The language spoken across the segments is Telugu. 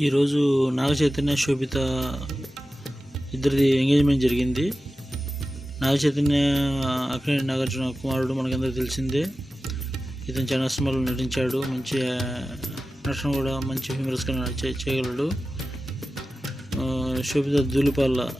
ఈరోజు నాగ చైతన్య శోభిత ఇద్దరిది ఎంగేజ్మెంట్ జరిగింది. నాగ చైతన్య అక్కినే నాగార్జున కుమారుడు మనకందరూ తెలిసిందే. ఇతను చాలా సినిమాలు నటించాడు. మంచి నటన కూడా మంచి హ్యూమరస్గా చేయగలడు. శోభిత దూలిపాల్ల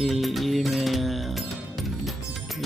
ఈ ఈమె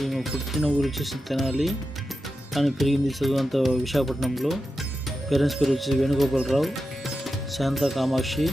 ఈమె పుట్టిన ఊరు వచ్చేసి తెనాలి. కానీ పెరిగింది చదువు అంత విశాఖపట్నంలో. పేరెంట్స్ పేరు వచ్చేసి వేణుగోపాలరావు శాంత కామాక్షి.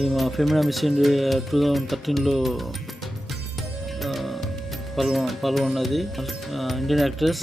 ఈమె Femina Miss India two thousand థర్టీన్లో పాల్గొ పాల్గొన్నది. ఇండియన్ యాక్ట్రెస్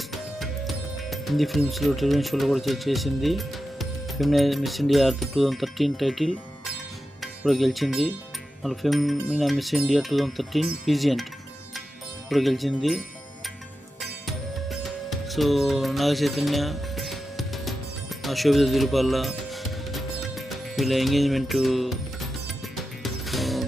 హిందీ ఫిల్మ్స్లో టెలివిజన్ షోలో కూడా చేసింది. Femina Miss India two thousand thirteen title కూడా గెలిచింది. మళ్ళీ Femina Miss India two thousand thirteen pageant కూడా గెలిచింది. సో నాగ చైతన్య శోభిత దిలుపాల్ల వీళ్ళ ఎంగేజ్మెంట్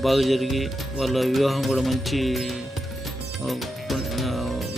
బాగా జరిగి వాళ్ళ వివాహం కూడా మంచి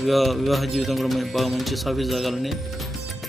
వివాహ వివాహ జీవితం కూడా బాగా మంచి సాఫీ సాగాలని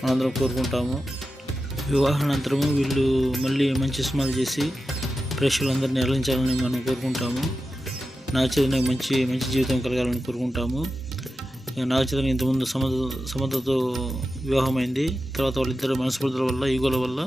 మనందరం కోరుకుంటాము. వివాహానంతరము వీళ్ళు మళ్ళీ మంచి సినిమాలు చేసి ప్రేక్షకులందరినీ అలరించాలని మనం కోరుకుంటాము. నాగచైతన్య మంచి మంచి జీవితం కలగాలని కోరుకుంటాము. నాగచైతన్య ఇంతకుముందు సమత సమతతో వివాహమైంది. తర్వాత వాళ్ళిద్దరు మనస్ఫూర్తుల వల్ల ఈగోల వల్ల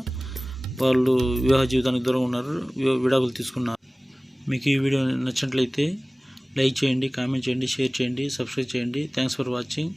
వాళ్ళు వివాహ జీవితానికి దూరం ఉన్నారు. విడాకులు తీసుకున్నారు. మీకు ఈ వీడియో నచ్చినట్లయితే లైక్ చేయండి కామెంట్ చేయండి షేర్ చేయండి సబ్స్క్రైబ్ చేయండి. Thanks for watching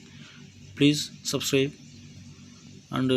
please subscribe and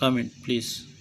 comment please